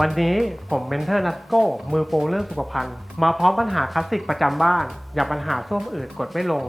วันนี้ผมเมนเทอร์นัสโก้ มือโปรเรื่องสุขภัณฑ์ มาพร้อมปัญหาคลาสสิกประจำบ้าน อย่างปัญหาส้วมอืดกดไม่ลง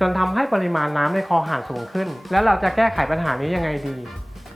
จนทำให้ปริมาณน้ำในคอหารสูงขึ้น แล้วเราจะแก้ไขปัญหานี้ยังไงดี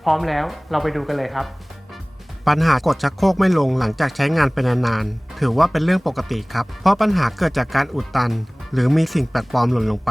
พร้อมแล้วเราไปดูกันเลยครับ ปัญหากดชักโครกไม่ลงหลังจากใช้งานไปนานๆถือว่าเป็นเรื่องปกติครับ เพราะปัญหาเกิดจากการอุดตัน หรือมีสิ่งแปลกปลอมหล่นลงไป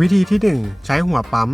วิธีที่ 1 ใช้หัวปั๊ม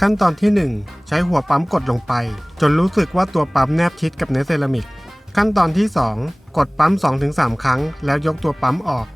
ขั้นตอนที่ 1 ใช้หัวปั๊มกดลงไป จนรู้สึกว่าตัวปั๊มแนบชิดกับเนื้อเซรามิก ขั้นตอนที่ 2 กดปั๊ม 2-3 ครั้ง แล้วยกตัวปั๊มออก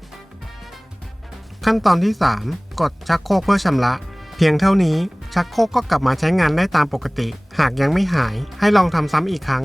ขั้นตอนที่ 3 กดชักโครกเพื่อชำระ เพียงเท่านี้ชักโครกก็กลับมาใช้งานได้ตามปกติ หากยังไม่หายให้ลองทำซ้ำอีกครั้ง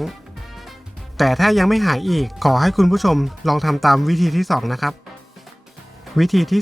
แต่ถ้ายังไม่หายอีกขอให้คุณผู้ชมลองทำตามวิธีที่ 2 นะครับ วิธีที่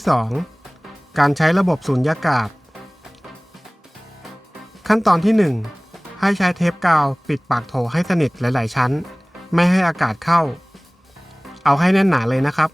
2 การใช้ระบบสูญญากาศ ขั้นตอนที่ 1 ให้ใช้เทปกาวปิดปากโถให้สนิทหลาย ๆ ชั้น ไม่ให้อากาศเข้า เอาให้แน่นหนาเลยนะครับ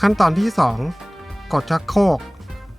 ขั้นตอนที่ 2 กดชักโครก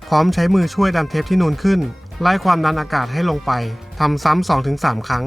พร้อมใช้มือช่วยดันเทปที่นูนขึ้น ไล่ความดันอากาศให้ลงไปทำซ้ำ2-3 ครั้ง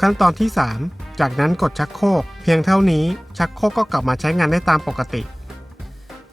ขั้นตอนที่ 3 จากนั้นกดชักโครกเพียงเท่านี้ชักโครกก็กลับมาใช้งานได้ตามปกติ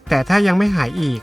แต่ถ้ายังไม่หายอีก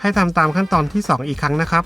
ให้ทำตามขั้นตอนที่ 2 อีกครั้งนะครับ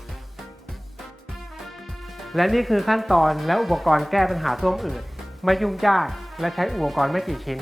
และนี่คือขั้นตอนและอุปกรณ์แก้ปัญหาส้วมอืดไม่ยุ่งยาก และใช้อุปกรณ์ไม่กี่ชิ้น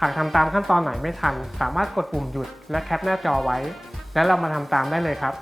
หากทำตามขั้นตอนไหนไม่ทัน สามารถกดปุ่มหยุดและแคปหน้าจอไว้ แล้วเรามาทำตามได้เลยครับ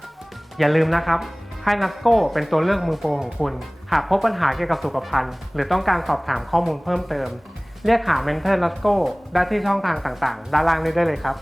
อย่าลืมนะครับ ให้นัสโก้เป็นตัวเลือกมือโปรของคุณ หากพบปัญหาเกี่ยวกับสุขภัณฑ์หรือต้องการสอบถามข้อมูลเพิ่มเติม เรียกหาเมนเทอร์นัสโก้ได้ที่ช่องทางต่างๆ ด้านล่างนี้ได้เลยครับ